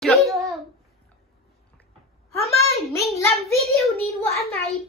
Chưa. Hôm ơi, mình làm video đi đũa này.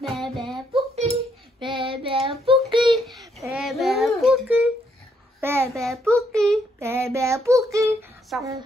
Bè bè Puki, bè bè Puki, bè bè Puki, bè bè Puki, bè bè Puki. Xong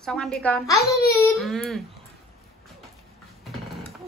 Xong ăn đi con Ăn đi.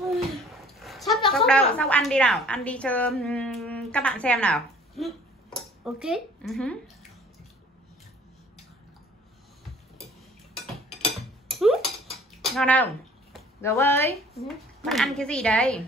Ừ Sắp Xong không đâu? Xong ăn đi nào Ăn đi cho các bạn xem nào Ok. Ừ hứ. Ừ. Ngon không? Gấu ơi Ừ. Bạn ăn cái gì đây?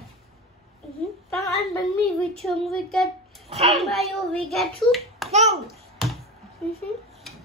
Ừ. Tao ăn bánh mì với trứng với không mayo với. Không. Ừ.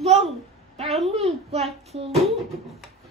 Không. Bánh mì và trứng.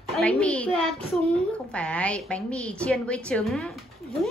Bánh mì. và trứng. Không phải Bánh mì chiên với trứng Ừ.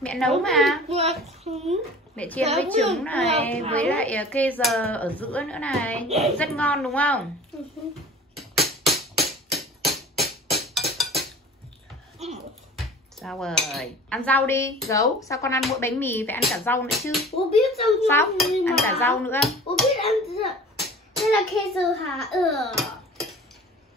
Mẹ nấu mà. Mẹ chiên với Bánh trứng này Với lại ờ, kê giờ ở giữa nữa này Rất ngon đúng không? Sao rồi Ăn rau đi Gấu Sao con ăn mỗi bánh mì Phải ăn cả rau nữa chứ Bố biết sao Sao? Ăn cả rau nữa Bố biết ăn Đây là queso hả? Ừ.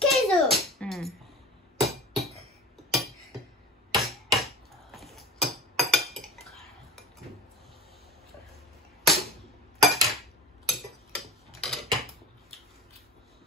Queso. Ừ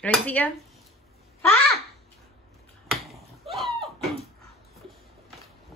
Lấy dĩa Hả?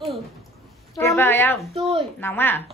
Ừ. Tuyệt vời không? Rồi. Nóng à?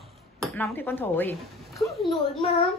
Nóng thì con thổi Không nổi mà.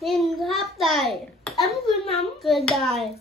Nhìn tháp đài. Ấm cứ nắm cái đài.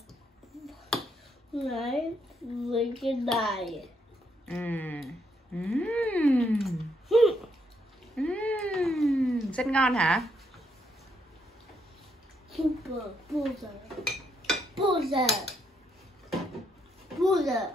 Đấy. Với cái đài. Ừm. Ừm. Ừm. Rất ngon hả? Super Boozer. Boozer. Boozer.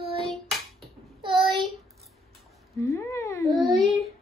Ơi ơi ơi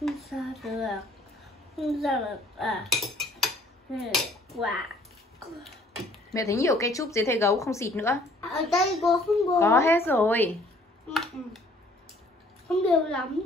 không sao được. Không sao được. À. Ừ, quả. Mẹ thấy nhiều ketchup dưới thấy gấu không xịt nữa. Ở đây có không có Có hết rồi. Ừ, ừ. không đều lắm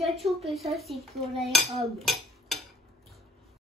ha con ketchup thì sẽ